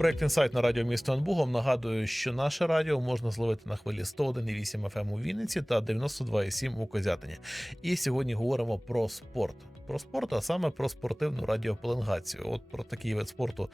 Проект інсайт на радіо місто Анбугом. Нагадую, що наше радіо можна зловити на хвилі 101,8 FM ем у Вінниці та 92,7 у Козятині. І сьогодні говоримо про спорт. Про спорт, а саме про спортивну радіопеленгацію. От про такий вид спорту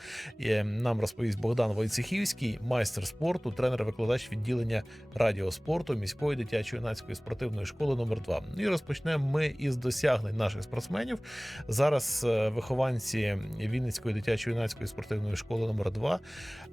нам розповість Богдан Войцехівський, майстер спорту, тренер-викладач відділення радіоспорту міської дитячо-юнацької спортивної школи номер 2 І розпочнемо ми із досягнень наших спортсменів. Зараз е, вихованці Вінницької дитячо-юнацької спортивної школи номер 2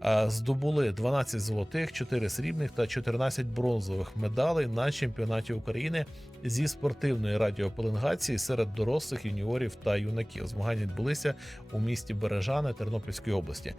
е, здобули 12 золотих, 4 срібних та 14 бронзових медалей на чемпіонаті України зі спортивної радіопеленгації серед дорослих юніорів та юнаків. Змагання відбулися у місті Бережани Тернопільської області.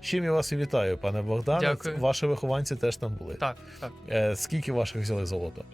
Чим я вас і вітаю, пане Богдане. Дякую. Ваші вихованці теж там були. Так, так. Е, Скільки ваших взяли золото?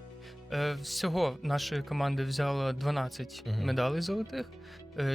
Е, Всього нашої команди взяло 12 Мгм. медалей золотих,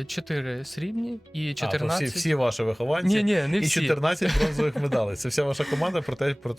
4 срібні і А, 14. то всі, всі ваші вихованці Ні, ні, не і всі. 14 бронзових медалей. Це вся ваша команда про те, про,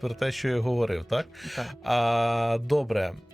про те, що я говорив, так? Так. А, добре, Е,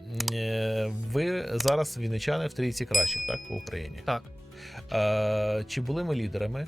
ви зараз вінничани в трійці кращих, так, по Україні. Так, А, чи були ми лідерами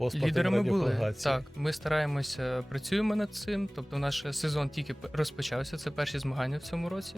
по лідерами були. Так, ми стараємося, працюємо над цим. Тобто, наш сезон тільки розпочався. Це перші змагання в цьому році,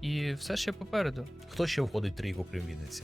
і все ще попереду. Хто ще входить в трійку крім Вінниці?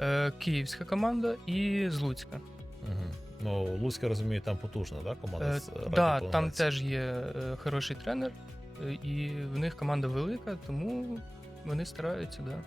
Е, Київська команда і з Луцька. Угу. Ну, Луцька, розумію, там потужна, так, команда Е, з да, там теж є е, хороший тренер, е, і в них команда велика, тому вони стараються. Да.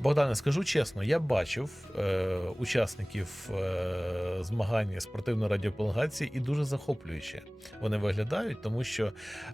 Богдане, скажу чесно, я бачив е, учасників е, змагання спортивної радіополагації і дуже захоплююче вони виглядають, тому що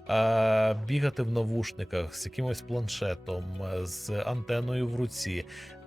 е, бігати в навушниках з якимось планшетом, е, з антеною в руці.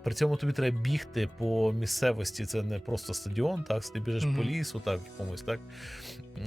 При цьому тобі треба бігти по місцевості. Це не просто стадіон, так ти біжиш по лісу, так якомусь так.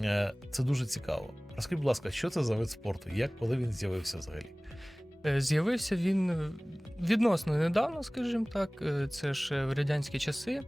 Е, Це дуже цікаво. Розкажіть, будь ласка, що це за вид спорту? Як коли він з'явився взагалі? Е, З'явився він е, відносно недавно, скажімо так. Це ж в радянські часи.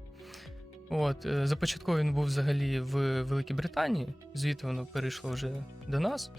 От, започатково він був взагалі в Великій Британії, звідти воно перейшло вже до нас.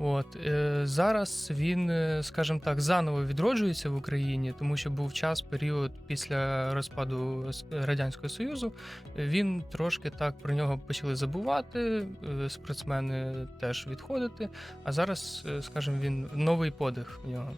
От, е, зараз він, е, скажімо так, заново відроджується в Україні, тому що був час, період після розпаду Радянського Союзу. Він трошки так про нього почали забувати, е, спортсмени теж відходити. А зараз, е, скажімо, він новий подих в нього.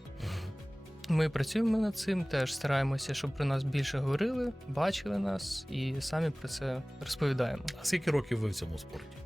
Ми працюємо над цим, теж стараємося, щоб про нас більше говорили, бачили нас і самі про це розповідаємо. А скільки років ви в цьому спорті?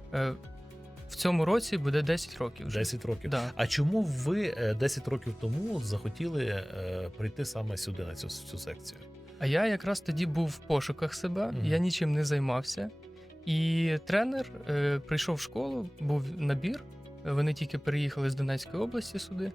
Е, В цьому році буде 10 років. Вже. 10 років. Да. А чому ви е, 10 років тому захотіли е, прийти саме сюди на цю, цю секцію? А я якраз тоді був в пошуках себе, Мгм. я нічим не займався. І тренер е, прийшов в школу, був набір. Вони тільки переїхали з Донецької області сюди.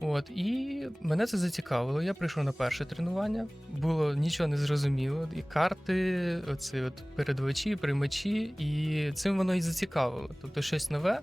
От, і мене це зацікавило. Я прийшов на перше тренування, було нічого не зрозуміло. І карти, оці от передавачі, приймачі, і цим воно і зацікавило. Тобто щось нове.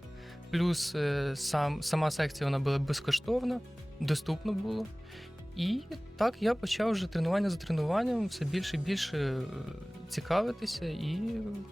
Плюс е, сам, сама секція вона була безкоштовна, доступно було. І так я почав вже тренування за тренуванням все більше і більше е, цікавитися і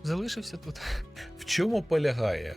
залишився тут. В чому полягає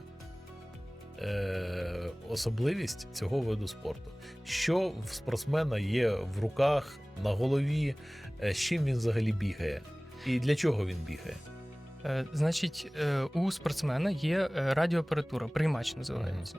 особливість цього виду спорту? Що в спортсмена є в руках, на голові, е, з чим він взагалі бігає? І для чого він бігає? Е, Значить, е, у спортсмена є е, радіоапаратура, приймач називається,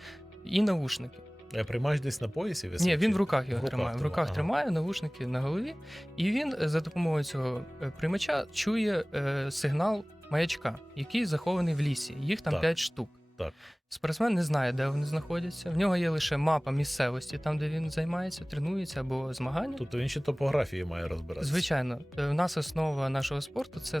і навушники. Е, Приймаєш десь на поясі? висить, Ні, він в руках його в руках тримає. В руках ага. тримає навушники на голові, і він е, за допомогою цього е, приймача чує е, сигнал маячка, який захований в лісі. Їх там Так. 5 штук. Так. Спортсмен не знає, де вони знаходяться. В нього є лише мапа місцевості, там, де він займається, тренується або змагання. Тобто він ще топографії має розбиратися. Звичайно, е, в нас основа нашого спорту це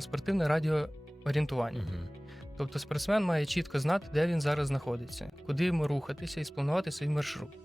спортивне радіоорієнтування. Угу. Тобто спортсмен має чітко знати, де він зараз знаходиться, куди йому рухатися і спланувати свій маршрут.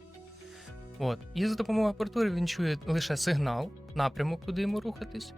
От. І за допомогою апаратури він чує лише сигнал, напрямок, куди йому рухатись,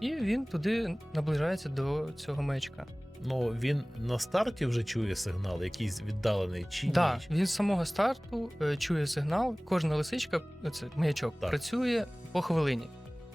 і він туди наближається до цього маячка. Ну він на старті вже чує сигнал, якийсь віддалений чи Так, ні? він з самого старту е, чує сигнал, кожна лисичка, це маячок, Так. працює по хвилині.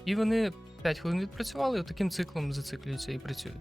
І вони 5 хвилин відпрацювали, і таким циклом зациклюються і працюють.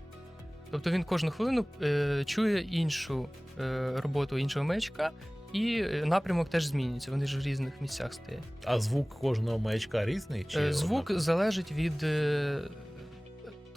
Тобто він кожну хвилину е, чує іншу е, роботу іншого маячка, і е, напрямок теж змінюється. Вони ж в різних місцях стоять. А звук кожного маячка різний? Чи Е, Звук однаковий? залежить від е,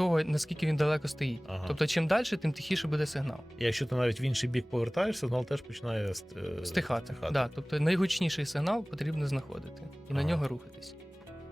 того, наскільки він далеко стоїть. Ага. Тобто, чим далі, тим тихіше буде сигнал. І якщо ти навіть в інший бік повертаєш, сигнал теж починає ст- е, Стихати. Да, тобто найгучніший сигнал потрібно знаходити і на нього рухатись.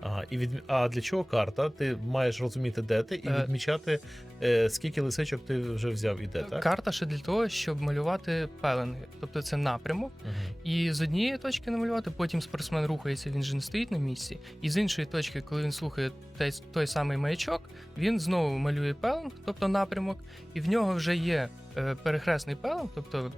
Ага, і від... А для чого карта? Ти маєш розуміти, де ти, і Е. відмічати, е, скільки лисичок ти вже взяв і де, так? Карта ще для того, щоб малювати пеленги. Тобто це напрямок. Мгм. І з однієї точки намалювати, потім спортсмен рухається, він же не стоїть на місці. І з іншої точки, коли він слухає той, той самий маячок, він знову малює пеленг, тобто напрямок, і в нього вже є е, перехресний пеленг, тобто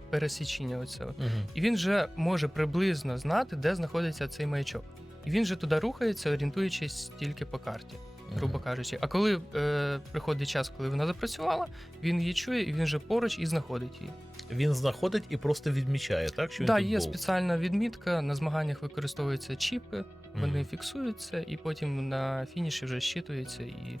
пересічення оцього. Мгм. І він вже може приблизно знати, де знаходиться цей маячок. І він же туди рухається, орієнтуючись тільки по карті, грубо кажучи. А коли е, приходить час, коли вона запрацювала, він її чує, і він вже поруч і знаходить її. Він знаходить і просто відмічає, так? Що він Так, тут є був. спеціальна відмітка. На змаганнях використовуються чіпи, вони Мгм. фіксуються, і потім на фініші вже щитується і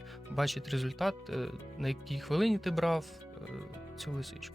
бачить результат, е, на якій хвилині ти брав е, цю лисичку.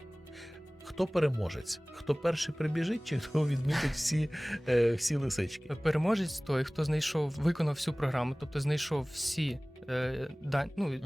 Хто переможець? Хто перший прибіжить, чи хто відмітить всі, е, всі лисички? Переможець той, хто знайшов, виконав всю програму, тобто знайшов всі, е, да, ну, е,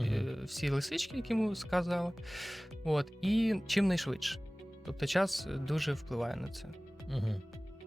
всі лисички, які йому сказали. От, і чим найшвидше. Тобто час дуже впливає на це. Угу.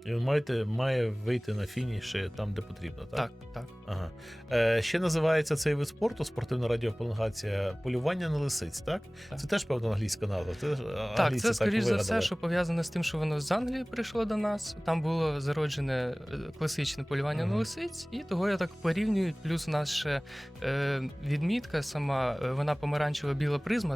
І ви маєте, має вийти на фініші там, де потрібно, так? Так, так. Ага. Е, ще називається цей вид спорту, спортивна радіопеленгація, полювання на лисиць, так? Так. Це теж певно англійська назва. Це, Так, це скоріш за все, що пов'язане з тим, що воно з Англії прийшло до нас. Там було зароджене е, класичне полювання Мгм. на лисиць, і того я так порівнюю. Плюс у нас ще е, відмітка сама, е, вона помаранчева біла призма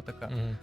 така. Мгм.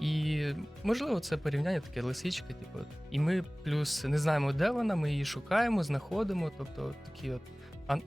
І можливо, це порівняння таке лисичка, типу. І ми плюс не знаємо, де вона, ми її шукаємо, знаходимо. Тобто такі от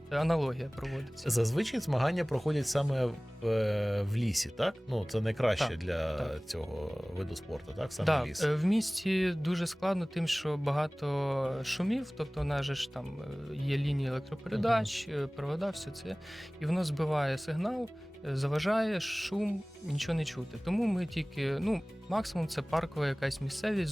аналогія проводиться. Зазвичай змагання проходять саме в, е, в лісі, так? Ну, це найкраще Так, для так. цього виду спорту, так? Саме Да, ліс. е, в місті дуже складно тим, що багато шумів, тобто же ж там е, є лінії електропередач, е, провода, все це, і воно збиває сигнал, заважає шум, нічого не чути. Тому ми тільки, ну, максимум це паркова якась місцевість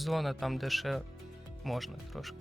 зона, там де ще можна трошки.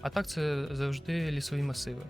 А так це завжди лісові масиви.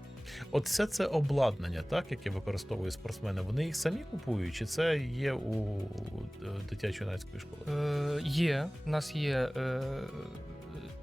От все це обладнання, так, яке використовують спортсмени, вони їх самі купують, чи це є у е, дитячо-юнацької школи? Е, є, в нас є е,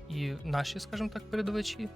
і наші, скажімо так, передавачі.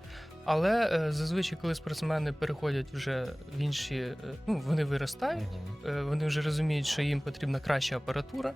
Але е, зазвичай, коли спортсмени переходять вже в інші, е, ну вони виростають, е, вони вже розуміють, що їм потрібна краща апаратура,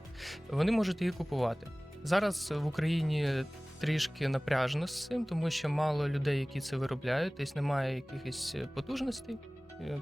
вони можуть її купувати. Зараз в Україні трішки напряжено з цим, тому що мало людей, які це виробляють, тобто немає якихось потужностей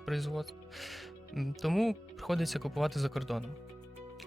производства. Тому приходиться купувати за кордоном.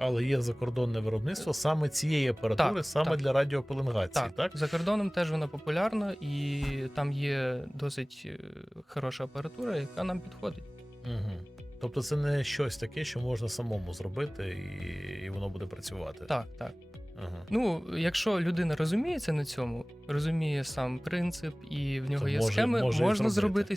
Але є закордонне виробництво саме цієї апаратури, Так, саме так. для радіопеленгації, Так, так? за кордоном теж вона популярна, і там є досить е, хороша апаратура, яка нам підходить. Угу. Тобто це не щось таке, що можна самому зробити, і, і воно буде працювати. Так, так. Ага. Ну, якщо людина розуміється на цьому, розуміє сам принцип, і в нього То є може- схеми, може можна зробити. зробити і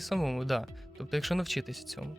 самому, да. Тобто, якщо навчитися цьому.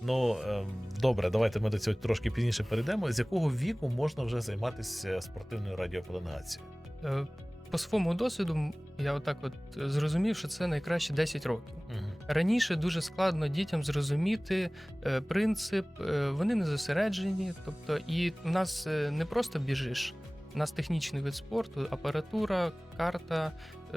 Ну ем, добре, давайте ми до цього трошки пізніше перейдемо. З якого віку можна вже займатися спортивною радіопеленгацією? Е, По своєму досвіду, я отак от е, зрозумів, що це найкраще 10 років. Угу. Раніше дуже складно дітям зрозуміти е, принцип, вони не зосереджені. Тобто, і в нас не просто біжиш, у нас технічний вид спорту, апаратура, карта,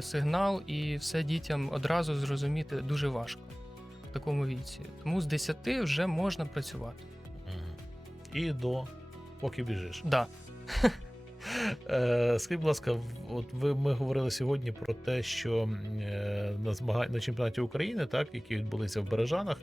сигнал, і все дітям одразу зрозуміти дуже важко такому віці. Тому з 10 вже можна працювати. І до поки біжиш. Да. Е, скажіть, будь ласка, от ви ми говорили сьогодні про те, що е, на змагань на чемпіонаті України, так які відбулися в Бережанах,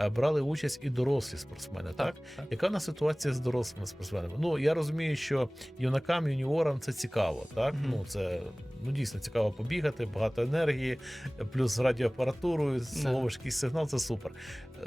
е, брали участь і дорослі спортсмени. Так, Так, так. яка на ситуація з дорослими спортсменами? Ну я розумію, що юнакам, юніорам це цікаво, так Мгм. ну це ну дійсно цікаво побігати, багато енергії, плюс з радіоапаратурою, зловиш якийсь сигнал, це супер.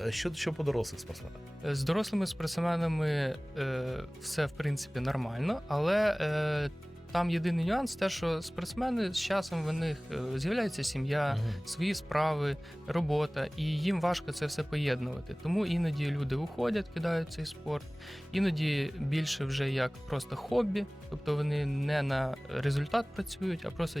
Е, Що, що по дорослих спортсменах? З дорослими спортсменами е, все в принципі нормально, але е, там єдиний нюанс, те, що спортсмени з часом в них е, з'являється сім'я, Мгм. свої справи, робота, і їм важко це все поєднувати. Тому іноді люди уходять, кидають цей спорт, іноді більше вже як просто хобі, тобто вони не на результат працюють, а просто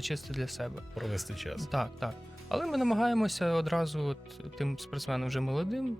чисто для себе. Провести час. Так, так. Але ми намагаємося одразу от, тим спортсменам вже молодим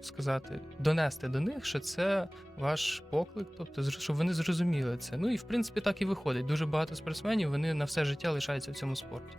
сказати, донести до них, що це ваш поклик, тобто щоб вони зрозуміли це. Ну і в принципі так і виходить. Дуже багато спортсменів вони на все життя лишаються в цьому спорті.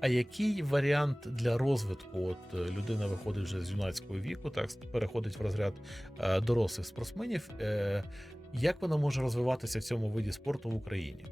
А який варіант для розвитку? От е, людина виходить вже з юнацького віку, так переходить в розряд е, дорослих спортсменів. Е, як вона може розвиватися в цьому виді спорту в Україні?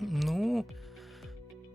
Ну,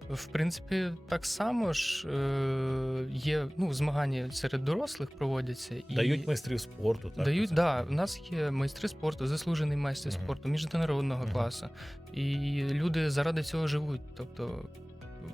в принципі, так само ж е, є ну, змагання серед дорослих проводяться і Дають майстрів спорту, так? Дають, да. У нас є майстри спорту, заслужений майстер Мгм. спорту міжнародного Мгм. класу. І люди заради цього живуть. Тобто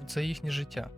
це їхнє життя.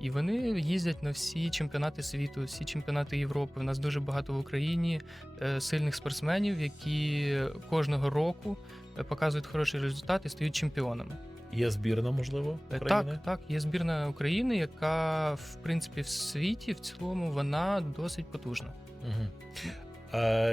І вони їздять на всі чемпіонати світу, всі чемпіонати Європи. У нас дуже багато в Україні е, сильних спортсменів, які кожного року е, показують хороший результат і стають чемпіонами. Є збірна, можливо, Е, України? Так, так, є збірна України, яка в принципі в світі в цілому вона досить потужна. Угу.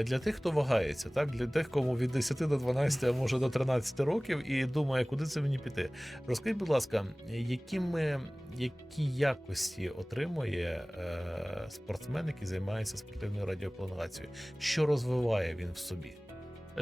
Для тих, хто вагається, так для тих, кому від 10 до 12, а може до 13 років, і думає, куди це мені піти. Розкажіть, будь ласка, якими, які якості отримує е, спортсмен, який займається спортивною радіопелонгацією? Що розвиває він в собі?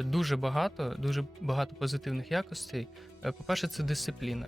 Дуже багато, дуже багато позитивних якостей. Е, По-перше, це дисципліна.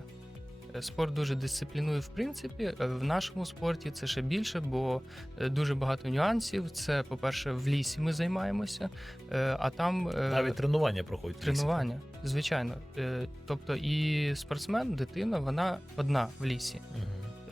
Е, Спорт дуже дисциплінує, в принципі. Е, В нашому спорті це ще більше, бо дуже багато нюансів. Це, по-перше, в лісі ми займаємося, а там Навіть тренування проходять. тренування, звичайно. Тобто і спортсмен, дитина, вона одна в лісі.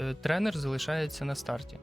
Е, Тренер залишається на старті.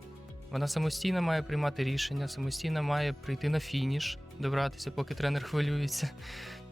Вона самостійно має приймати рішення, самостійно має прийти на фініш, добратися, поки тренер хвилюється.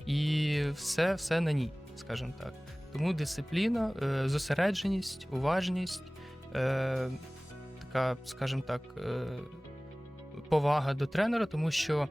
І все, все на ній, скажімо так. Тому дисципліна, е, зосередженість, уважність, е, така, скажімо так, е, повага до тренера, тому що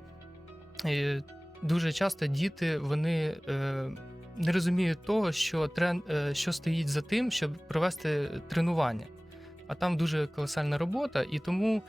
дуже часто діти вони не розуміють того, що, трен, що стоїть за тим, щоб провести тренування. А там дуже колосальна робота, і тому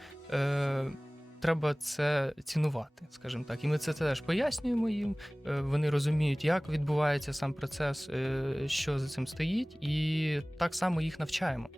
треба це цінувати, скажімо так. І ми це теж пояснюємо їм. Е, вони розуміють, як відбувається сам процес, е, що за цим стоїть, і так само їх навчаємо.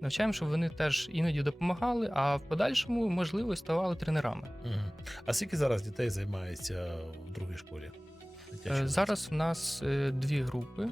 Навчаємо, щоб вони теж іноді допомагали, а в подальшому, можливо, ставали тренерами. А скільки зараз дітей займається в другій школі? Дитячій Е, Зараз в нас дві групи,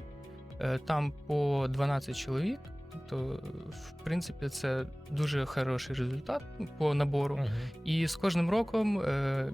там по 12 чоловік. Тобто, в принципі, це дуже хороший результат ну, по набору. Мгм. І з кожним роком е,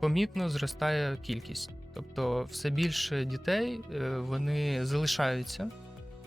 помітно зростає кількість. Тобто, все більше дітей е, вони залишаються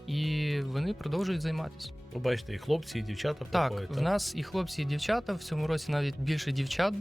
і вони продовжують займатися. Ви бачите, і хлопці, і дівчата Так, приходять. в нас і хлопці, і дівчата в цьому році навіть більше дівчат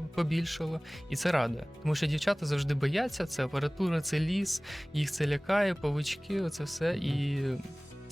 побільшало, і це радує. Тому що дівчата завжди бояться, це апаратура, це ліс, їх це лякає, павички, оце все, і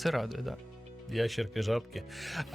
це радує, так. ящерки, жабки.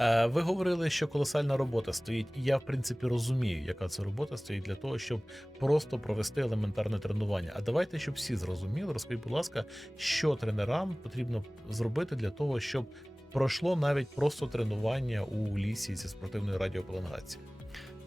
Е, Ви говорили, що колосальна робота стоїть, і я в принципі розумію, яка це робота стоїть для того, щоб просто провести елементарне тренування. А давайте, щоб всі зрозуміли, розкажіть, будь ласка, що тренерам потрібно зробити для того, щоб пройшло навіть просто тренування у лісі зі спортивної радіопелонгації.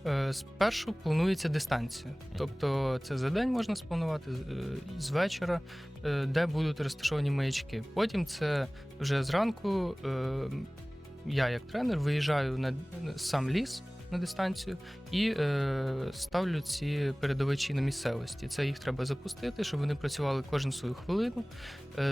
Е, Спершу планується дистанція. Тобто це за день можна спланувати з- е, вечора, е, де будуть розташовані маячки. Потім це вже зранку. Я, як тренер, виїжджаю на сам ліс на дистанцію і ставлю ці передавачі на місцевості. Це їх треба запустити, щоб вони працювали кожен свою хвилину,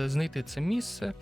знайти це місце.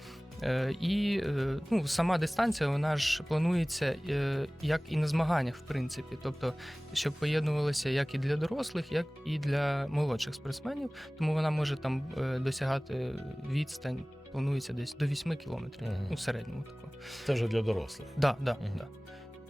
Е, І е, ну, сама дистанція вона ж планується е, як і на змаганнях, в принципі. Тобто, щоб поєднувалося як і для дорослих, як і для молодших спортсменів. Тому вона може там досягати відстань, планується десь до 8 кілометрів. угу. Ну, в середньому такого. Це вже для дорослих. Да, да, угу. да.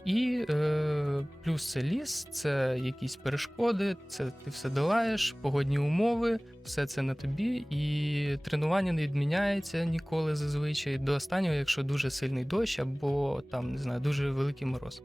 І е, плюс це ліс, це якісь перешкоди, це ти все долаєш, погодні умови, все це на тобі, і тренування не відміняється ніколи зазвичай до останнього, якщо дуже сильний дощ або там не знаю, дуже великий мороз.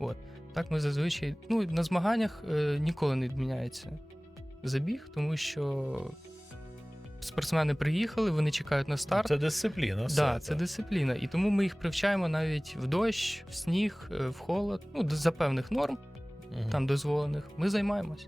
Мгм. Так ми зазвичай ну, на змаганнях е, ніколи не відміняється забіг, тому що спортсмени приїхали, вони чекають на старт. Це дисципліна. все, Да, це так. дисципліна. І тому ми їх привчаємо навіть в дощ, в сніг, е, в холод, ну, за певних норм, угу. там дозволених. Ми займаємось.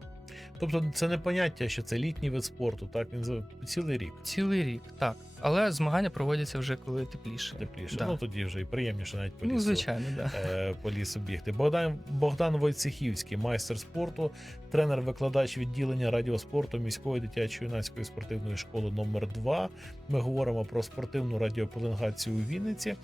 Тобто це не поняття, що це літній вид спорту, так він цілий рік. Цілий рік. Так. Але змагання проводяться вже коли тепліше. Тепліше. Да. Ну тоді вже і приємніше навіть по лісу. Ну, звичайно. Да. е, по лісу бігти. Богдан Богдан Войцехівський, майстер спорту, тренер-викладач відділення радіоспорту міської дитячо-юнацької спортивної школи номер 2 Ми говоримо про спортивну радіопеленгацію у Вінниці.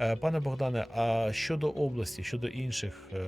Е, Пане Богдане, а щодо області, щодо інших е,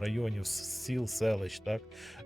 районів, сіл, селищ, так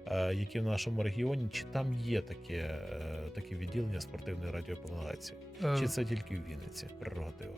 е, які в нашому регіоні, чи там є таке, е, таке відділення спортивної радіопеленгації? Е, Чи це тільки в Вінниці прерогатива?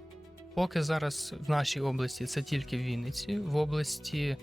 Поки зараз в нашій області це тільки в Вінниці. В області,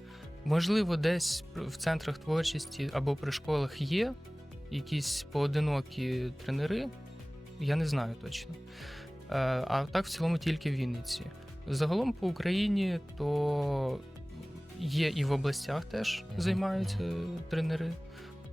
можливо, десь в центрах творчості або при школах є якісь поодинокі тренери. Я не знаю точно. Е, А так в цілому тільки в Вінниці. Загалом по Україні то є і в областях теж займаються тренери.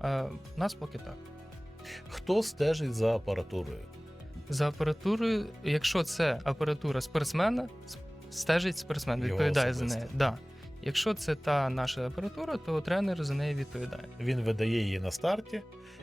А в нас поки так. Хто стежить за апаратурою? За апаратурою, якщо це апаратура спортсмена, стежить спортсмен, відповідає за неї. Да. Якщо це та наша апаратура, то тренер за неї відповідає. Він видає її на старті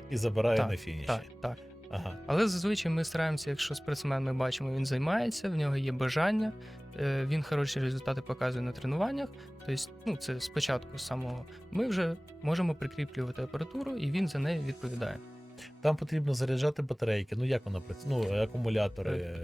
і забирає Так, на фініші. Так, так. Ага. Але зазвичай ми стараємося, якщо спортсмен ми бачимо, він займається, в нього є бажання, е, він хороші результати показує на тренуваннях. Тобто, ну це спочатку самого. Ми вже можемо прикріплювати апаратуру, і він за неї відповідає. Там потрібно заряджати батарейки. Ну як вона працює? Ну, акумулятори.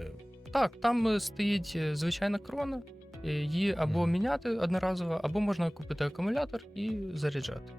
Так, там е, стоїть е, звичайна крона, е, її або mm. міняти одноразово, або можна купити акумулятор і заряджати.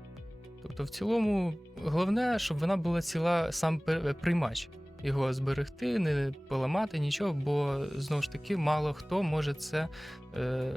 Тобто, в цілому, головне, щоб вона була ціла сам е, приймач. Його зберегти, не поламати нічого, бо знову ж таки мало хто може це е,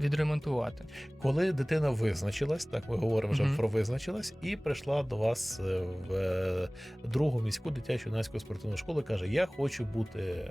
відремонтувати. Коли дитина визначилась, так ми говоримо вже Мгм. про визначилась, і прийшла до вас е, в е, другу міську дитячу юнацьку спортивну школу, каже: Я хочу бути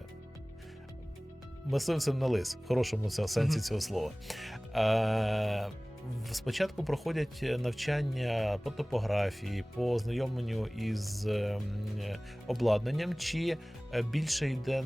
мисливцем на лис, в хорошому сенсі Мгм. цього слова. Е, в- Спочатку проходять навчання по топографії, по знайомленню із ем, обладнанням, чи е, більше йде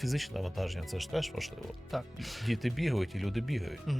фізичне навантаження, це ж теж важливо. Так. Діти бігають і люди бігають. Угу.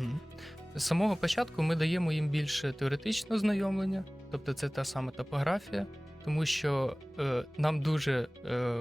З самого початку ми даємо їм більше теоретичного знайомлення, тобто це та сама топографія, тому що е, нам дуже, е,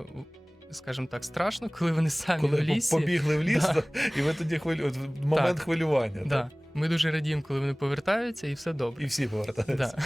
скажімо так, страшно, коли вони самі Коли в лісі. побігли в ліс, Да. і ви тоді хвилю... момент Так. хвилювання. Да. так? Ми дуже радіємо, коли вони повертаються, і все добре. І всі повертаються. Да.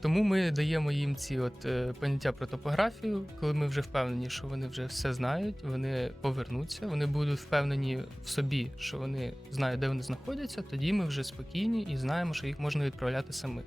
Тому ми даємо їм ці от е, поняття про топографію, коли ми вже впевнені, що вони вже все знають, вони повернуться, вони будуть впевнені в собі, що вони знають, де вони знаходяться. Тоді ми вже спокійні і знаємо, що їх можна відправляти самих.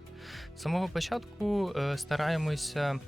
З самого початку е, стараємося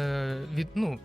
е, від ну.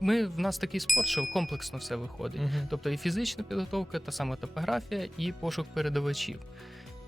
Ми в нас такий спорт, що комплексно все виходить. Мгм. Тобто і фізична підготовка, та сама топографія, і пошук передавачів.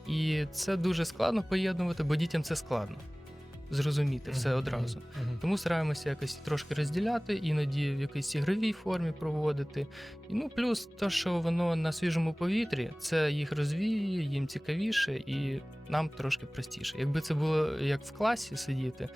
І це дуже складно поєднувати, бо дітям це складно зрозуміти все одразу. Тому стараємося якось трошки розділяти, іноді в якійсь ігровій формі проводити. І ну плюс те, що воно на свіжому повітрі, це їх розвіює, їм цікавіше і нам трошки простіше. Якби це було як в класі сидіти,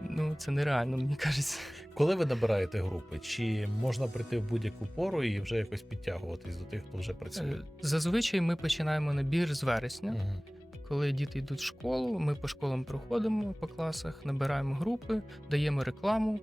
ну це нереально, мені кажеться. Коли ви набираєте групи, чи можна прийти в будь-яку пору і вже якось підтягуватись до тих, хто вже працює? Е, Зазвичай ми починаємо набір з вересня. Мгм. Коли діти йдуть в школу, ми по школам проходимо по класах, набираємо групи, даємо рекламу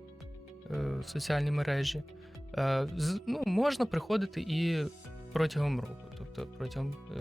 е, в соціальній мережі. Е, ну, можна приходити і протягом року, тобто протягом е,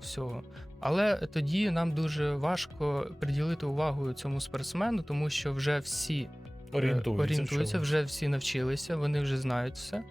всього. Але тоді нам дуже важко приділити увагу цьому спортсмену, тому що вже всі е, Орієнтуються. орієнтуються вже всі навчилися, вони вже знають все.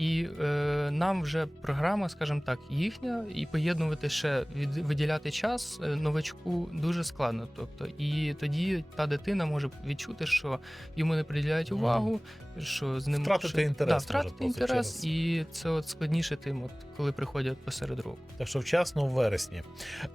І е, нам вже програма, скажімо так, їхня, і поєднувати ще від, виділяти час е, новачку дуже складно. Тобто, і тоді та дитина може відчути, що йому не приділяють увагу, що з ним Втратити що, інтерес Да, втратити інтерес, і це от складніше тим, от коли приходять посеред року. Так що вчасно в вересні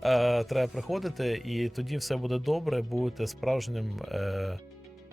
е, треба приходити, і тоді все буде добре, будете справжнім. Е,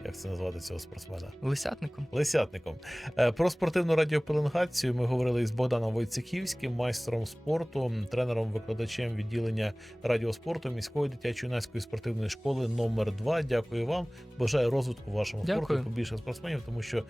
як це назвати цього спортсмена? Лисятником. Лисятником. Е, Про спортивну радіопеленгацію ми говорили із Богданом Войцехівським, майстром спорту, тренером-викладачем відділення радіоспорту міської дитячо-юнацької спортивної школи номер 2 Дякую вам. Бажаю розвитку вашому Дякую. спорту, побільше спортсменів, тому що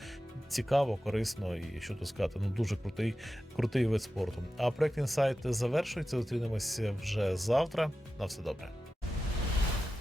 цікаво, корисно і що тут сказати, ну дуже крутий, крутий вид спорту. А проект інсайт завершується. Зустрінемося вже завтра. На все добре.